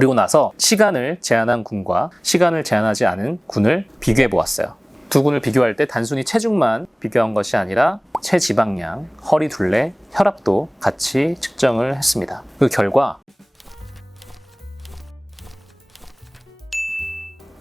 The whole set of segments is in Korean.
그리고 나서 시간을 제한한 군과 시간을 제한하지 않은 군을 비교해 보았어요. 두 군을 비교할 때 단순히 체중만 비교한 것이 아니라 체지방량, 허리 둘레, 혈압도 같이 측정을 했습니다. 그 결과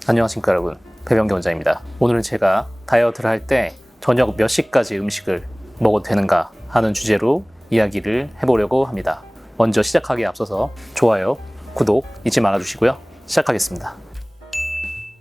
안녕하십니까 여러분 배병기 원장입니다. 오늘은 제가 다이어트를 할 때 저녁 몇 시까지 음식을 먹어도 되는가 하는 주제로 이야기를 해보려고 합니다. 먼저 시작하기에 앞서서 좋아요, 구독 잊지 말아 주시고요. 시작하겠습니다.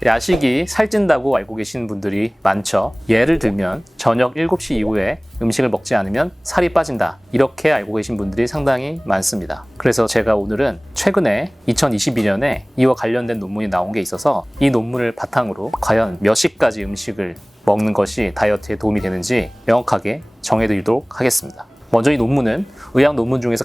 야식이 살찐다고 알고 계신 분들이 많죠. 예를 들면 저녁 7시 이후에 음식을 먹지 않으면 살이 빠진다. 이렇게 알고 계신 분들이 상당히 많습니다. 그래서 제가 오늘은 최근에 2022년에 이와 관련된 논문이 나온 게 있어서 이 논문을 바탕으로 과연 몇 시까지 음식을 먹는 것이 다이어트에 도움이 되는지 명확하게 정해드리도록 하겠습니다. 먼저 이 논문은 의학 논문 중에서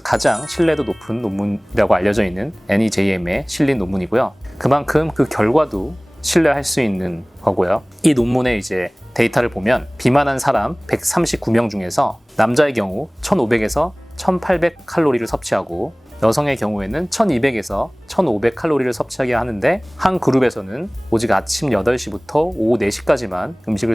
가장 신뢰도 높은 논문이라고 알려져 있는 NEJM에 실린 논문이고요. 그만큼 그 결과도 신뢰할 수 있는 거고요. 이 논문의 이제 데이터를 보면 비만한 사람 139명 중에서 남자의 경우 1,500에서 1,800 칼로리를 섭취하고 여성의 경우에는 1200에서 1500 칼로리를 섭취하게 하는데 한 그룹에서는 오직 아침 8시부터 오후 4시까지만 음식을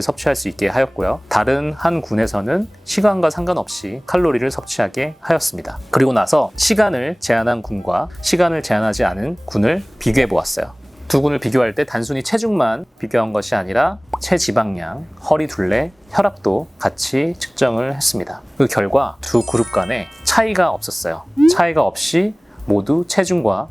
섭취할 수 있게 하였고요. 다른 한 군에서는 시간과 상관없이 칼로리를 섭취하게 하였습니다. 그리고 나서 시간을 제한한 군과 시간을 제한하지 않은 군을 비교해 보았어요. 두 군을 비교할 때 단순히 체중만 비교한 것이 아니라 체지방량, 허리 둘레, 혈압도 같이 측정을 했습니다. 그 결과 두 그룹 간에 차이가 없었어요. 차이가 없이 모두 체중과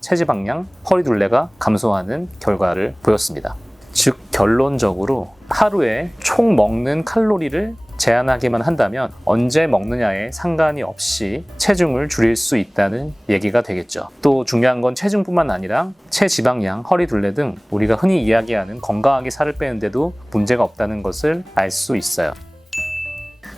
체지방량, 허리 둘레가 감소하는 결과를 보였습니다. 즉 결론적으로 하루에 총 먹는 칼로리를 제한하기만 한다면 언제 먹느냐에 상관이 없이 체중을 줄일 수 있다는 얘기가 되겠죠. 또 중요한 건 체중뿐만 아니라 체지방량, 허리 둘레 등 우리가 흔히 이야기하는 건강하게 살을 빼는데도 문제가 없다는 것을 알 수 있어요.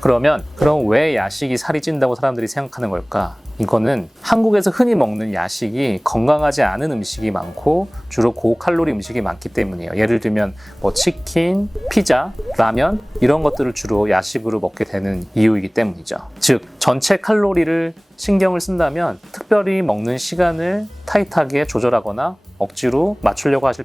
그러면 그럼 왜 야식이 살이 찐다고 사람들이 생각하는 걸까? 이거는 한국에서 흔히 먹는 야식이 건강하지 않은 음식이 많고 주로 고칼로리 음식이 많기 때문이에요. 예를 들면 뭐 치킨, 피자, 라면 이런 것들을 주로 야식으로 먹게 되는 이유이기 때문이죠. 즉 전체 칼로리를 신경을 쓴다면 특별히 먹는 시간을 타이트하게 조절하거나 억지로 맞추려고 하실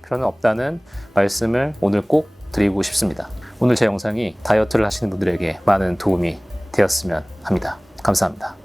필요는 없다는 말씀을 오늘 꼭 드리고 싶습니다. 오늘 제 영상이 다이어트를 하시는 분들에게 많은 도움이 되었으면 합니다. 감사합니다.